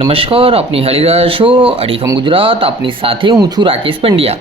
નમસ્કાર, આપની હાલી રહ્યા છો અડીખમ ગુજરાત. આપની સાથે હું છું રાકેશ પંડ્યા.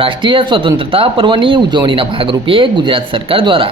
રાષ્ટ્રીય સ્વતંત્રતા પર્વની ઉજવણીના ભાગરૂપે ગુજરાત સરકાર દ્વારા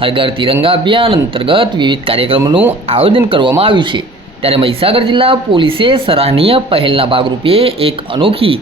હરઘર તિરંગા અભિયાન અંતર્ગત વિવિધ કાર્યક્રમોનું આયોજન કરવામાં આવ્યું છે. ત્યારે મહીસાગર જિલ્લા પોલીસે સરાહનીય પહેલના ભાગરૂપે એક અનોખી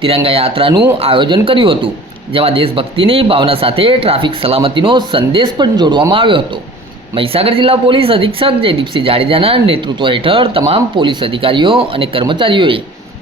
તિરંગા યાત્રાનું આયોજન કર્યું હતું, જેમાં દેશભક્તિની ભાવના સાથે ટ્રાફિક સલામતીનો સંદેશ પણ જોડવામાં આવ્યો હતો. મહીસાગર જિલ્લા પોલીસ અધિક્ષક જયદીપસિંહ જાડેજાના નેતૃત્વ હેઠળ તમામ પોલીસ અધિકારીઓ અને કર્મચારીઓએ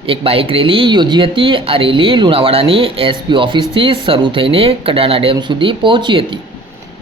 એક બાઇક રેલી યોજી હતી. આ રેલી લુણાવાડાની એસપી ઓફિસથી શરૂ થઈને કડાણા ડેમ સુધી પહોંચી હતી.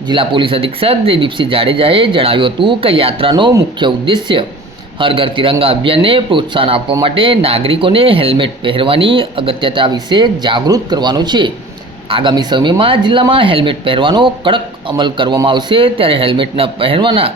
જિલ્લા પોલીસ અધિક્ષક જયદીપસિંહ જાડેજાએ જણાવ્યું હતું કે યાત્રાનો મુખ્ય ઉદ્દેશ્ય હર ઘર તિરંગા અભિયાનને પ્રોત્સાહન આપવા માટે નાગરિકોને હેલ્મેટ પહેરવાની અગત્યતા વિશે જાગૃત કરવાનો છે. આગામી સમયમાં જિલ્લામાં હેલ્મેટ પહેરવાનો કડક અમલ કરવામાં આવશે ત્યારે હેલ્મેટ ન પહેરવાના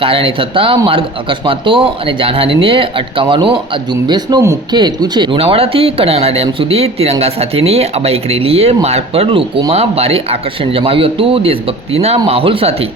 કારણે થતા માર્ગ અકસ્માતો અને જાનહાનિને અટકાવવાનો આ ઝુંબેશનો મુખ્ય હેતુ છે. લુણાવાડાથી કડાણા ડેમ સુધી તિરંગા સાથેની આ બાઇક રેલીએ માર્ગ પર લોકોમાં ભારે આકર્ષણ જમાવ્યું હતું. દેશભક્તિના માહોલ સાથે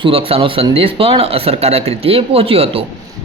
સુરક્ષાનો સંદેશ પણ અસરકારક રીતે પહોંચ્યો હતો.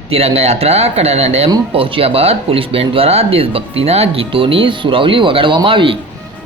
તિરંગા યાત્રા કડાણા ડેમ પહોંચ્યા બાદ પોલીસ બેન્ડ દ્વારા દેશભક્તિના ગીતોની સુરાવલી વગાડવામાં આવી.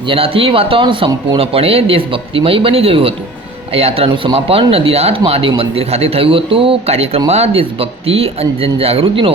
જેનાથી વાતાવરણ સંપૂર્ણપણે દેશભક્તિમય બની ગયું હતું. આ યાત્રાનું સમાપન નદીનાથ મહાદેવ મંદિર ખાતે થયું હતું. કાર્યક્રમમાં દેશભક્તિ અને જનજાગૃતિનો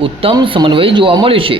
ઉત્તમ સમન્વય જોવા મળ્યો છે.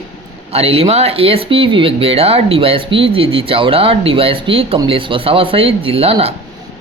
આ રેલીમાં ASP Vivek Bheda DYSP JG Chavda DYSP Kamlesh Vasava સહિત જિલ્લાના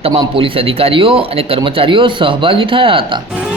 તમામ પોલીસ અધિકારીઓ અને કર્મચારીઓ સહભાગી થયા હતા.